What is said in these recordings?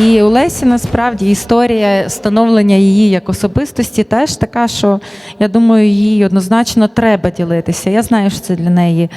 І у Лесі насправді історія становлення її як особистості теж така, що я думаю, їй однозначно треба ділитися. Я знаю, що це для неї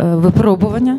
е, випробування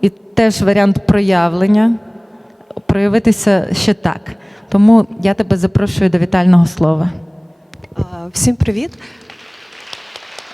і теж варіант проявлення, проявитися ще так. Тому я тебе запрошую до вітального слова. Всім привіт.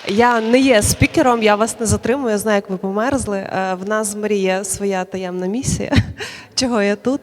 Я не є спікером, я вас не затримую, я знаю, як ви померзли. Е, В нас з Марія своя таємна місія, чого я тут.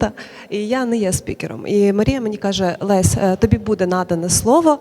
І я не є спікером. І Марія мені каже: Лесь, е, тобі буде надане слово.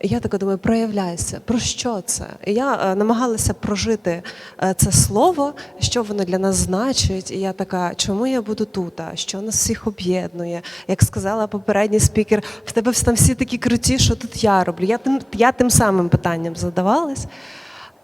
Я така думаю, проявляйся. Про що це? Я е, намагалася прожити е, це слово, що воно для нас значить. І я така, чому я буду тут? Що нас всіх об'єднує? Як сказала попередній спікер, в тебе там всі такі круті, що тут я роблю. Я тим, я тим самим питанням задавалась.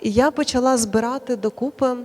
І я почала збирати докупи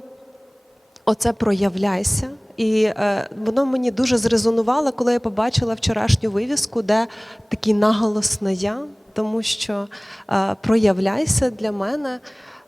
оце проявляйся. І е, воно мені дуже зрезонувало, коли я побачила вчорашню вивіску, де такий наголос на я, тому що е, проявляйся для мене.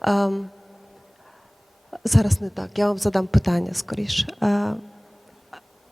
Е, зараз не так, я вам задам питання скоріше. Е,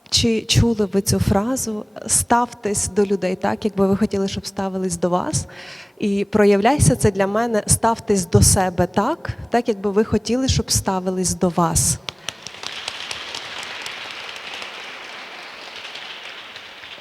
чи чули ви цю фразу? Ставтесь до людей так, якби ви хотіли, щоб ставились до вас. І проявляйся це для мене, ставтесь до себе так, так якби ви хотіли, щоб ставились до вас.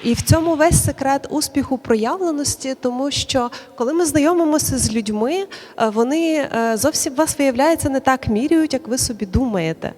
І в цьому весь секрет успіху проявленості, тому що коли ми знайомимося з людьми, е, вони е, зовсім вас виявляється не так міряють, як ви собі думаєте.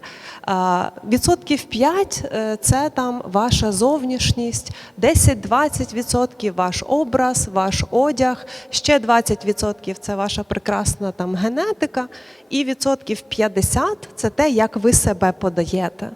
Відсотків 5 – це там ваша зовнішність, 10-20% ваш образ, ваш одяг, ще 20% це ваша прекрасна там генетика, і відсотків 50 – це те, як ви себе подаєте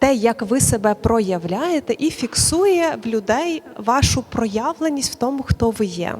те, як ви себе проявляєте, і фіксує в людей вашу проявленість в тому, хто ви є.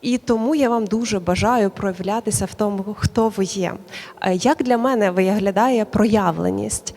І тому я вам дуже бажаю проявлятися в тому, хто ви є. Е, Як для мене виглядає проявленість?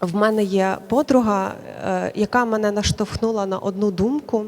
В мене є подруга, е, яка мене наштовхнула на одну думку.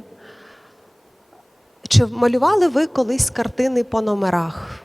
Чи малювали ви колись картини по номерах?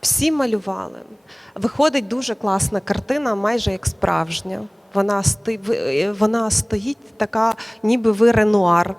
Всі малювали. Виходить дуже класна картина, майже як справжня. Вона, сто... вона стоїть така, ніби ви ренуар.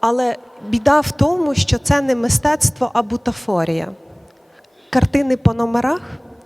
Але біда в тому, що це не мистецтво, а бутафорія. Картини по номерах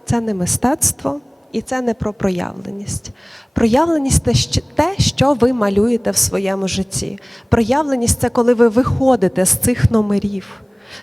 це не мистецтво і це не про проявленість. Проявленість це те, що ви малюєте в своєму житті. Проявленість це коли ви виходите з цих номерів.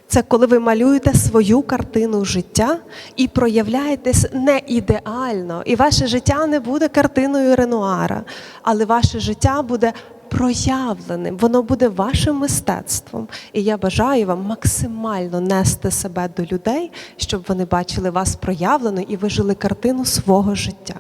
Це коли ви малюєте свою картину життя і проявляєтесь не ідеально. І ваше життя не буде картиною Ренуара, але ваше життя буде проявленим, воно буде вашим мистецтвом. І я бажаю вам максимально нести себе до людей, щоб вони бачили вас проявлено і ви жили картину свого життя.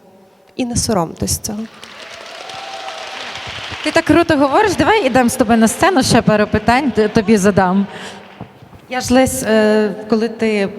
І не соромтесь цього. Ти так круто говориш, давай ідемо з тобою на сцену, ще пару питань тобі задам. Я ж Лесь, е, коли ти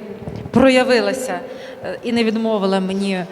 проявилася е, і не відмовила мені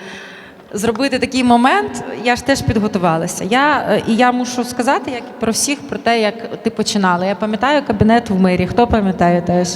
зробити такий момент, я ж теж підготувалася. Я, е, і я мушу сказати, як і про всіх, про те, як ти починала. Я пам'ятаю кабінет в мирі. Хто пам'ятає теж?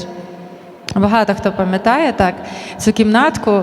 Багато хто пам'ятає так цю кімнатку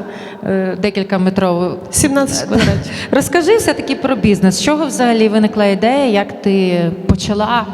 декілька метрову. 17 квадратів. Розкажи все-таки про бізнес. З чого взагалі виникла ідея, як ти почала?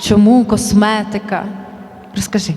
Чому косметика? Розкажи.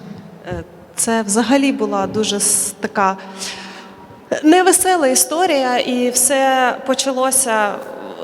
Е, Це взагалі була дуже така невесела історія, і все почалося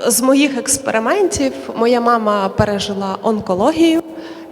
з моїх експериментів. Моя мама пережила онкологію,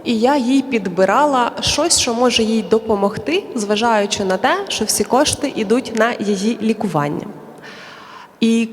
і я їй підбирала щось, що може їй допомогти, зважаючи на те, що всі кошти йдуть на її лікування. І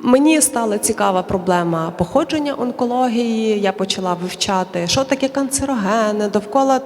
мені стала цікава проблема походження онкології. Я почала вивчати, що таке канцерогени, довкола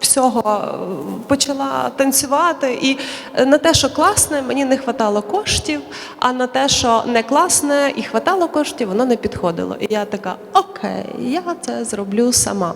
всього е, почала танцювати. І е, на те, що класне, мені не вистачало коштів, а на те, що не класне і хватало коштів, воно не підходило. І я така: окей, я це зроблю сама.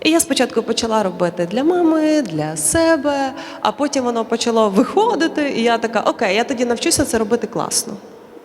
І я спочатку почала робити для мами, для себе, а потім воно почало виходити, і я така, окей, я тоді навчуся це робити класно.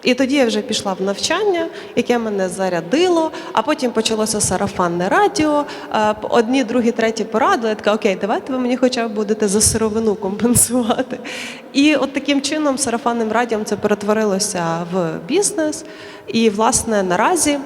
І тоді я вже пішла в навчання, яке мене зарядило, а потім почалося сарафанне радіо. Одні, другі, треті порадили. Я така, окей, давайте ви мені хоча б будете за сировину компенсувати. І от таким чином сарафанним радіом це перетворилося в бізнес. І, власне, наразі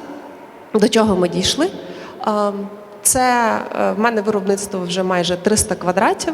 до чого ми дійшли? Це е, в мене виробництво вже майже 300 квадратів.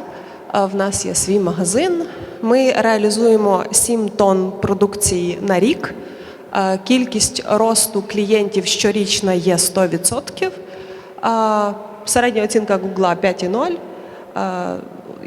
В нас є свій магазин. Ми реалізуємо 7 тонн продукції на рік. Е, Кількість росту клієнтів щорічна є 100%. Е, Середня оцінка Гугла 5,0. Е,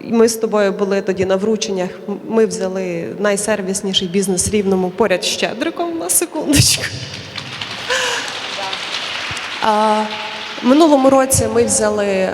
Ми з тобою були тоді на врученнях. Ми взяли найсервісніший бізнес рівному поряд з Щедриком на секундочку. Минулому році ми взяли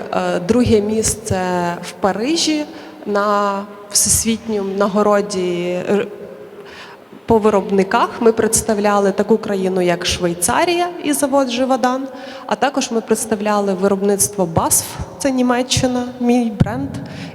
друге місце в Парижі на всесвітньому нагороді по виробниках. Ми представляли таку країну, як Швейцарія і завод Живадан. А також ми представляли виробництво BASF, це Німеччина, мій бренд.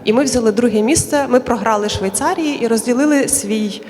І ми взяли друге місце. Ми програли Швейцарії і розділили свій.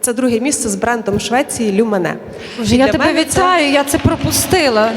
Це друге місце з брендом Швеції Люмене. Боже, я тебе мене це- вітаю, я це пропустила.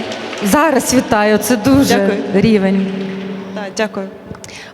Зараз вітаю, це дуже Дякую. рівень. Так, дякую.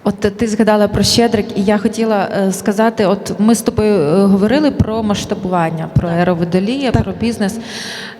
От ти згадала про Щедрик, і я хотіла е, сказати: от ми з тобою е, говорили про масштабування, про аероводолія, про бізнес.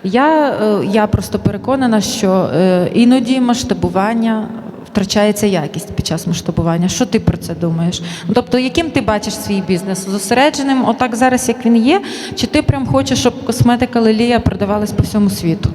Я, е, я просто переконана, що іноді масштабування втрачається якість під час масштабування. Що ти про це думаєш? Ну, Тобто, яким ти бачиш свій бізнес? Зосередженим, отак зараз, як він є, чи ти прям хочеш, щоб косметика Лелія продавалась по всьому світу?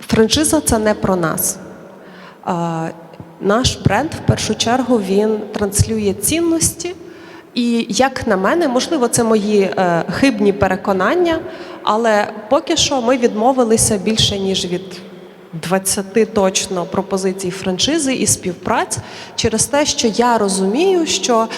Франшиза це не про нас. Наш бренд в першу чергу він транслює цінності. І як на мене, можливо, це мої е, хибні переконання, але поки що ми відмовилися більше ніж від 20 точно пропозицій франшизи і співпраць через те, що я розумію, що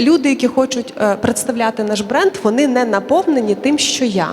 люди, які хочуть е, представляти наш бренд, вони не наповнені тим, що я.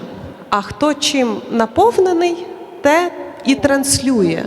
А хто чим наповнений, те і транслює.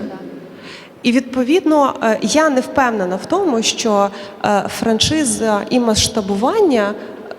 І відповідно е, я не впевнена в тому, що е, франшиза і масштабування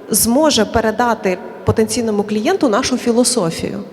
зможе передати потенційному клієнту нашу філософію.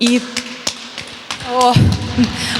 І О,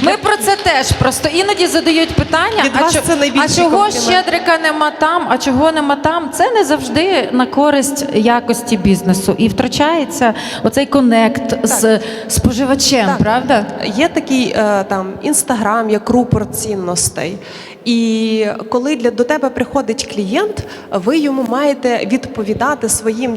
ми про це теж просто іноді задають питання, Від а, вас чо- це найбільший а чого комплімент. щедрика нема там, а чого нема там. Це не завжди на користь якості бізнесу. І втрачається оцей конект з споживачем, Так. правда? Є такий е, там інстаграм, як рупор цінностей. І коли для до тебе приходить клієнт, ви йому маєте відповідати своїм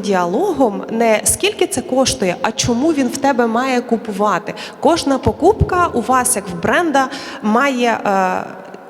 діалогом не скільки це коштує, а чому він в тебе має купувати. Кожна покупка у вас, як в бренда, має. Е,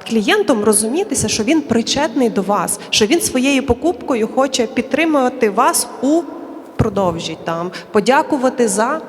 Клієнтом розумітися, що він причетний до вас, що він своєю покупкою хоче підтримувати вас у продовжіть там, подякувати за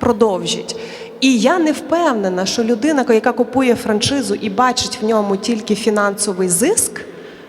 продовжіть. І я не впевнена, що людина, яка купує франшизу і бачить в ньому тільки фінансовий зиск,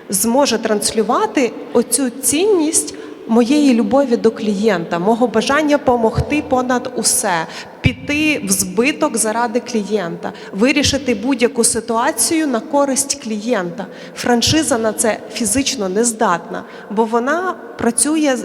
зможе транслювати оцю цінність моєї любові до клієнта, мого бажання помогти понад усе, піти в збиток заради клієнта, вирішити будь-яку ситуацію на користь клієнта. Франшиза на це фізично не здатна, бо вона працює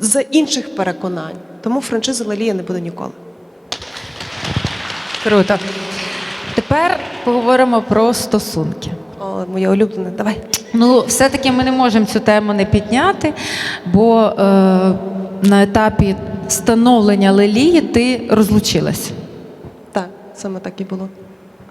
з- інших переконань. Тому франшиза Лелія не буде ніколи. Круто. Тепер поговоримо про стосунки. О, моє улюблене, давай. Ну, все-таки ми не можемо цю тему не підняти, бо е, на етапі становлення лелії ти розлучилась. Так, саме так і було.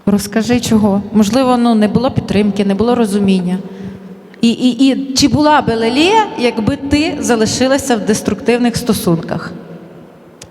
Розкажи чого? Можливо, ну не було підтримки, не було розуміння. І, і, і чи була би Лелія, якби ти залишилася в деструктивних стосунках?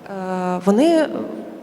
Е, Вони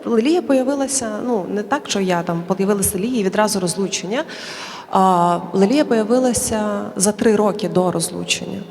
Лілія появилася, ну не так, що я там появилася Лілія відразу розлучення. А Лілія появилася за три роки до розлучення.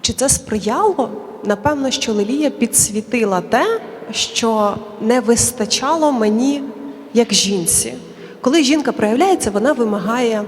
Чи це сприяло? Напевно, що Лелія підсвітила те, що не вистачало мені як жінці. Коли жінка проявляється, вона вимагає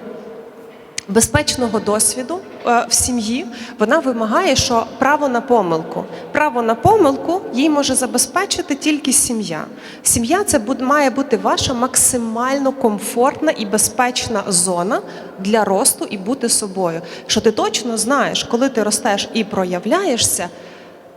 безпечного досвіду е, в сім'ї, вона вимагає, що право на помилку. Право на помилку їй може забезпечити тільки сім'я. Сім'я це має бути ваша максимально комфортна і безпечна зона для росту і бути собою. Що ти точно знаєш, коли ти ростеш і проявляєшся.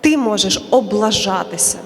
ти можеш облажатися,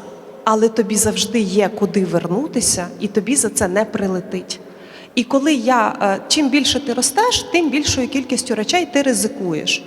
але тобі завжди є куди вернутися, і тобі за це не прилетить. І коли я е, чим більше ти ростеш, тим більшою кількістю речей ти ризикуєш.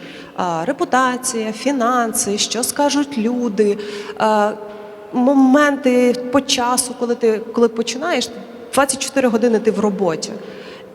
Репутація, фінанси, що скажуть люди, е, моменти по часу, коли ти коли починаєш, 24 години ти в роботі.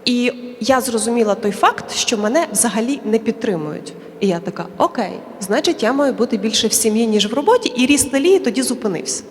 І я зрозуміла той факт, що мене взагалі не підтримують. І я така: окей, значить, я маю бути більше в сім'ї, ніж в роботі, і ріст Лілії тоді зупинився.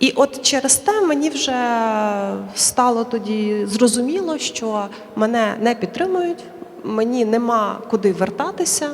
І от через те мені вже стало тоді зрозуміло, що мене не підтримують, мені нема куди вертатися,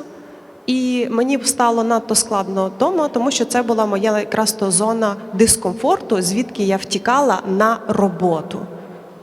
і мені стало надто складно вдома, тому що це була моя якраз то зона дискомфорту, звідки я втікала на роботу.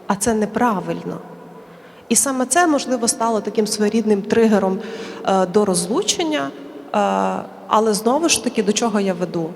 А це неправильно. І саме це, можливо, стало таким своєрідним тригером е, до розлучення. Е, але знову ж таки, до чого я веду?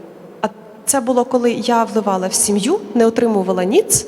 Це було коли я вливала в сім'ю, не отримувала ніц,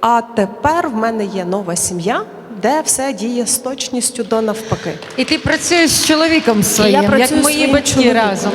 а тепер в мене є нова сім'я, де все діє з точністю до навпаки. І ти працюєш з чоловіком своїм, як працюю з мої батьки разом.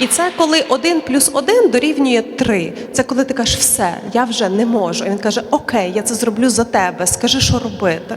І це коли один плюс один дорівнює три. Це коли ти кажеш, все, я вже не можу. І він каже: Окей, я це зроблю за тебе, скажи, що робити.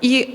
І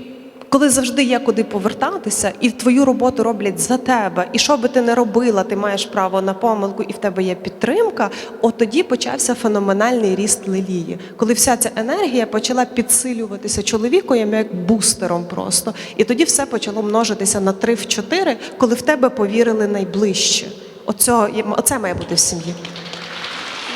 коли завжди є куди повертатися, і твою роботу роблять за тебе, і що би ти не робила, ти маєш право на помилку, і в тебе є підтримка. От тоді почався феноменальний ріст лелії, коли вся ця енергія почала підсилюватися чоловіком як бустером просто. І тоді все почало множитися на три в чотири, коли в тебе повірили найближче. Оцього, оце має бути в сім'ї.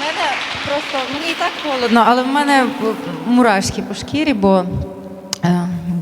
Мене просто мені і так холодно, але в мене мурашки по шкірі, бо,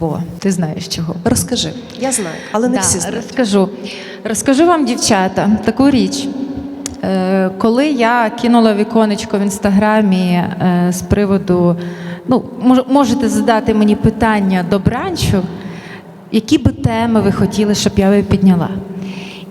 бо ти знаєш чого. Розкажи, я знаю, але не Да, всі знають. Розкажу. Розкажу вам, дівчата, таку річ. Е, Коли я кинула віконечко в інстаграмі е, з приводу, ну, можете задати мені питання до бранчу, які би теми ви хотіли, щоб я ви підняла.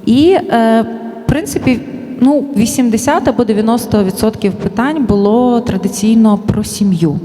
І, е, в принципі, ну, 80 або 90% питань було традиційно про сім'ю,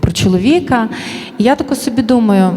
про чоловіка. Я тако собі думаю,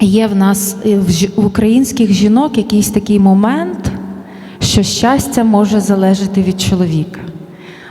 є в нас е, в українських жінок якийсь такий момент, що щастя може залежати від чоловіка.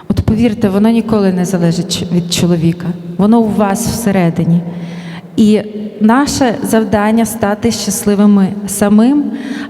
От повірте, воно ніколи не залежить від чоловіка, воно у вас всередині. І наше завдання стати щасливими самим.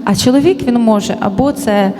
А чоловік він може або це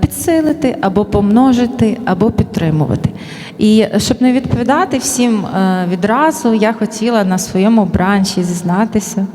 підсилити, або помножити, або підтримувати. І щоб не відповідати всім е, відразу, я хотіла на своєму бранчі зізнатися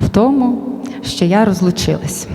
в тому, що я розлучилась.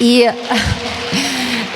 І,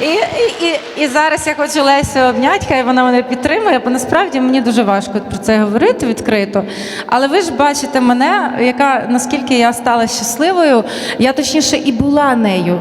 і, і, і, і зараз я хочу Лесю обняти, хай вона мене підтримує, бо насправді мені дуже важко про це говорити відкрито. Але ви ж бачите мене, яка наскільки я стала щасливою, я точніше і була нею.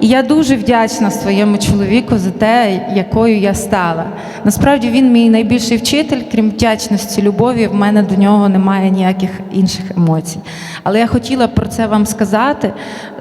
І я дуже вдячна своєму чоловіку за те, якою я стала. Насправді він мій найбільший вчитель, крім вдячності, любові, в мене до нього немає ніяких інших емоцій. Але я хотіла про це вам сказати,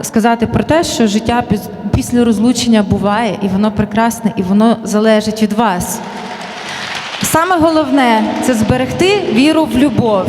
сказати про те, що життя піс- після розлучення буває, і воно прекрасне, і воно залежить від вас. Саме головне це зберегти віру в любов.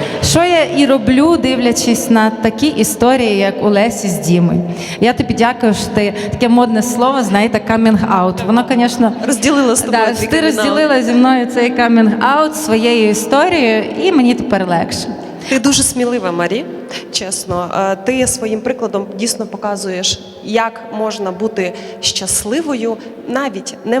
Що я і роблю, дивлячись на такі історії, як у Лесі з Дімою. Я тобі дякую, що ти таке модне слово, знаєте, камінг-аут. Воно, звісно, Розділила з тобою. да, ти кримінал. розділила зі мною цей камінг-аут своєю історією, і мені тепер легше. Ти дуже смілива, Марі. Чесно, Е, ти своїм прикладом дійсно показуєш, як можна бути щасливою, навіть не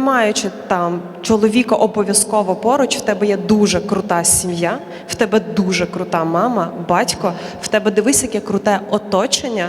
маючи там чоловіка обов'язково поруч. В тебе є дуже крута сім'я, в тебе дуже крута мама, батько. В тебе дивись, яке круте оточення.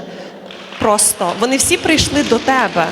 Просто вони всі прийшли до тебе.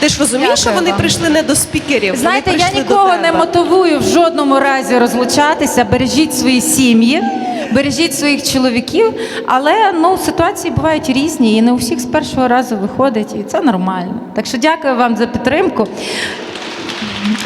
Ти ж розумієш, що вони прийшли не до спікерів. Знаєте, я нікого не мотивую в жодному разі розлучатися. Бережіть свої сім'ї, бережіть своїх чоловіків. Але ну ситуації бувають різні, і не у всіх з першого разу виходить, і це нормально. Так що дякую вам за підтримку.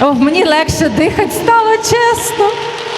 О, мені легше дихати стало чесно.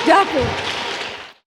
Дякую.